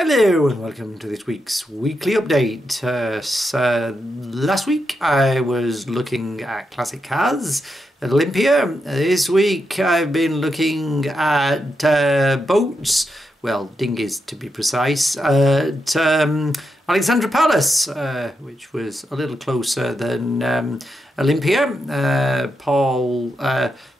Hello and welcome to this week's weekly update. Uh, so last week I was looking at classic cars at Olympia. This week I've been looking at uh, boats, well, dinghies to be precise, at um, Alexandra Palace, uh, which was a little closer than um, Olympia. Uh, Paul uh,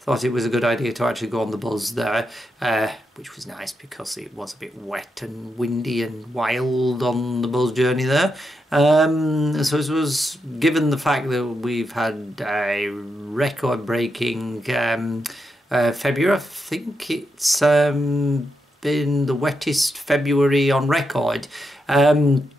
thought it was a good idea to actually go on the buzz there, uh, which was nice because it was a bit wet and windy and wild on the buzz journey there. Um, so it was given the fact that we've had a record breaking um, uh, February, I think it's um, been the wettest February on record. Um,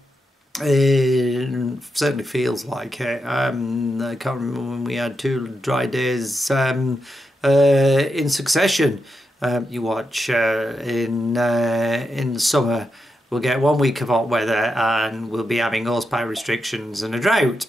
it certainly feels like it. Um, I can't remember when we had two dry days um, uh, in succession. Um, you watch uh, in uh, in the summer, we'll get one week of hot weather and we'll be having horsepower restrictions and a drought.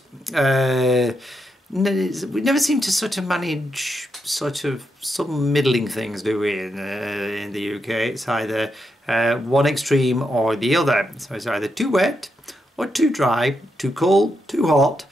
We never seem to sort of manage sort of some middling things, do we? In, uh, in the UK, it's either uh, one extreme or the other. So it's either too wet or too dry, too cold, too hot.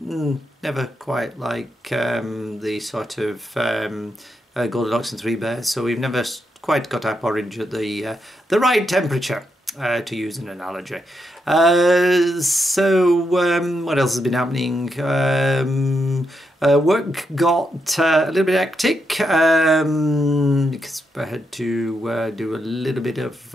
Mm, never quite like um, the sort of um, uh, Goldilocks and Three Bears. So we've never quite got our porridge at the uh, the right temperature. Uh, to use an analogy. Uh, so, um, what else has been happening? Um, uh, work got uh, a little bit hectic um, because I had to uh, do a little bit of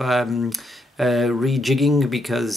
um, rejigging because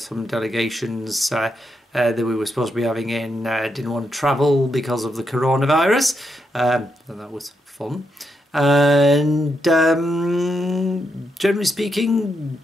some delegations that we were supposed to be having in didn't want to travel because of the coronavirus. Um, and that was fun. And um, generally speaking,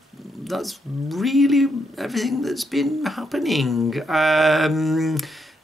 that's really everything that's been happening. Um,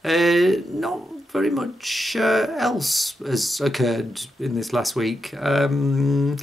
uh, not very much uh, else has occurred in this last week. Um,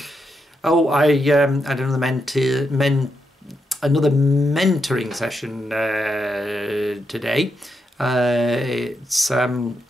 oh, I um, I another mentor, men, another mentoring session uh, today. Uh, it's um,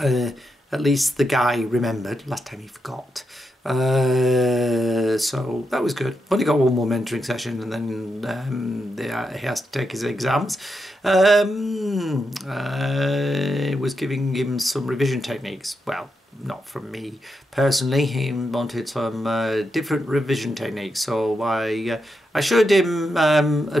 uh, at least the guy remembered. Last time he forgot. Uh, so that was good. Only got one more mentoring session, and then um, they, he has to take his exams. Um, I was giving him some revision techniques. Well, not from me personally. He wanted some uh, different revision techniques, so I uh, I showed him um, a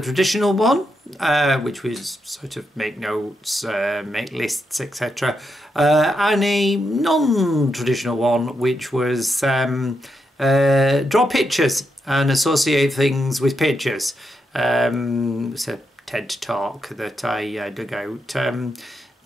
traditional one, uh, which was sort of make notes, uh, make lists, etc., uh, and a non-traditional one, which was um, uh, draw pictures and associate things with pictures. Um, it's a TED talk that I dug out. Um,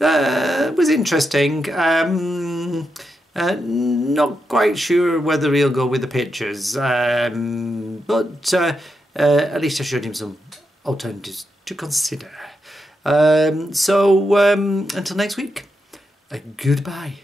that was interesting. Um, uh, not quite sure whether he'll go with the pictures, um, but uh, uh, at least I showed him some alternatives to consider. Um, so um, until next week, uh, goodbye.